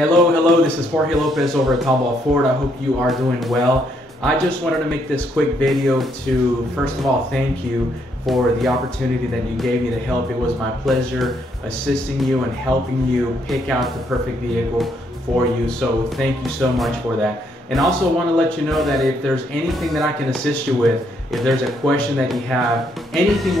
Hello, hello, this is Jorge Lopez over at Tomball Ford. I hope you are doing well. I just wanted to make this quick video to, first of all, thank you for the opportunity that you gave me to help. It was my pleasure assisting you and helping you pick out the perfect vehicle for you. So thank you so much for that. And also want to let you know that if there's anything that I can assist you with, if there's a question that you have, anything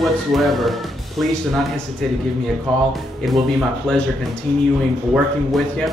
whatsoever, please do not hesitate to give me a call. It will be my pleasure continuing working with you.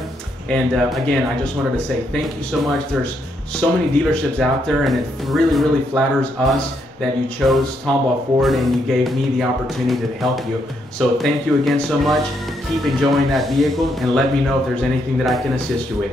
And uh, again, I just wanted to say thank you so much. There's so many dealerships out there, and it really, really flatters us that you chose Tomball Ford and you gave me the opportunity to help you. So thank you again so much. Keep enjoying that vehicle and let me know if there's anything that I can assist you with.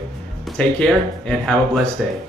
Take care and have a blessed day.